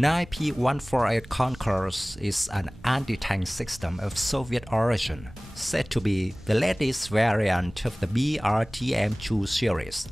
9P148 Konkurs is an anti-tank system of Soviet origin, said to be the latest variant of the BRDM-2 series.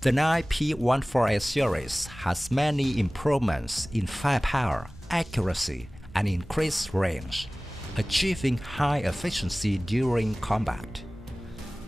The 9P148 series has many improvements in firepower, accuracy, and increased range, achieving high efficiency during combat.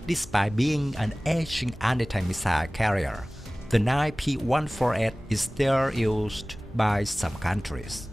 Despite being an aging anti-tank missile carrier, the 9P148 is still used by some countries.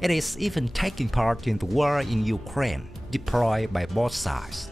It is even taking part in the war in Ukraine, deployed by both sides.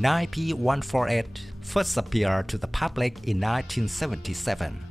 9P148 first appeared to the public in 1977.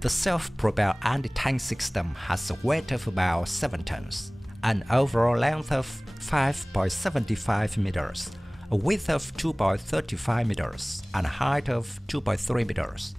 The self-propelled anti-tank system has a weight of about 7 tons, an overall length of 5.75 meters, a width of 2.35 meters, and a height of 2.3 meters.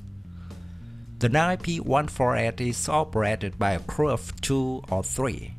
The 9P148 is operated by a crew of 2 or 3.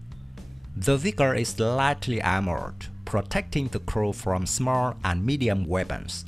The Vickers is lightly armored, protecting the crew from small and medium weapons.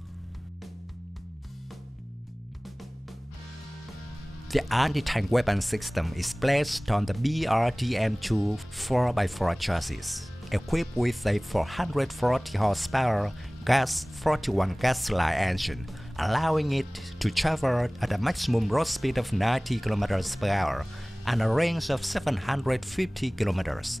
The anti-tank weapon system is placed on the BRDM2 4x4 chassis, equipped with a 440 horsepower GAZ 41 gasoline engine, allowing it to travel at a maximum road speed of 90 km per hour and a range of 750 km.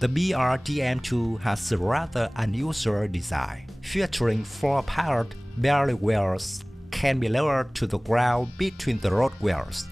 The BRDM2 has a rather unusual design, featuring four powered belly wheels can be lowered to the ground between the road wheels.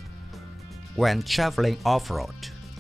When traveling off-road,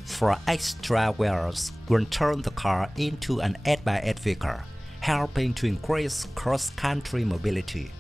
four extra wheels will turn the car into an 8x8 vehicle, helping to increase cross-country mobility.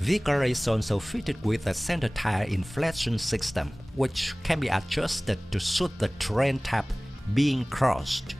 Vickers is also fitted with a center tire inflation system, which can be adjusted to suit the terrain type being crossed.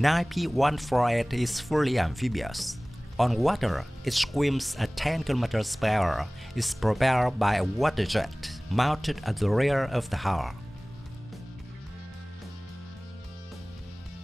9P148 is fully amphibious. On water, it swims at 10 km per hour, is propelled by a water jet mounted at the rear of the hull.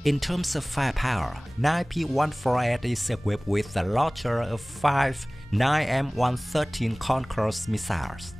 In terms of firepower, 9P148 is equipped with a launcher of 5 9M113 Konkurs missiles.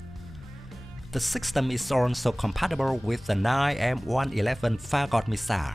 The system is also compatible with the 9M111 Fagot missile.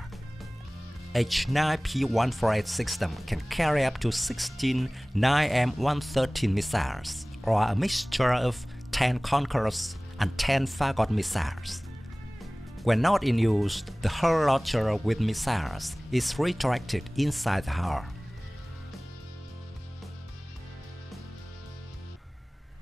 H9P148 system can carry up to 16 9M113 missiles, or a mixture of 10 Konkurs and 10 Fagot missiles. When not in use, the hull launcher with missiles is retracted inside the hull.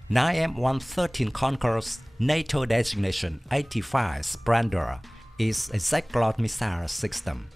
9M113 Konkurs NATO designation 85 Spandrel is a SACLOS missile system.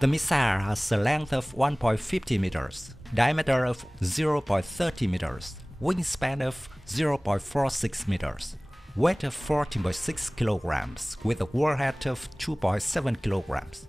The missile has a length of 1.50 meters, diameter of 0.30 meters, wingspan of 0.46 meters, weight of 14.6 kilograms with a warhead of 2.7 kilograms.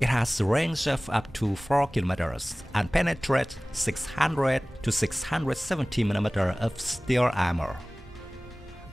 It has a range of up to 4 km and penetrates 600 to 670 mm of steel armor.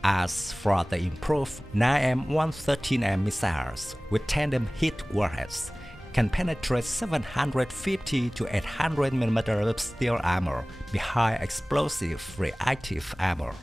As for the improved 9M113M missiles with tandem HEAT warheads, can penetrate 750 to 800 mm of steel armor behind explosive reactive armor.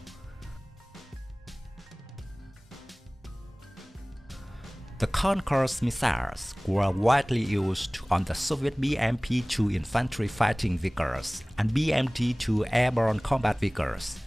The Konkurs missiles were widely used on the Soviet BMP-2 infantry fighting vehicles and BMD-2 airborne combat vehicles.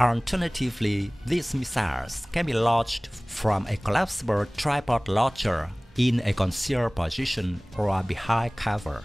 Alternatively, these missiles can be launched from a collapsible tripod launcher in a concealed position or behind cover.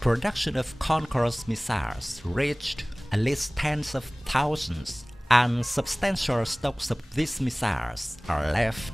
Production of Konkurs missiles reached at least tens of thousands, and substantial stocks of these missiles are left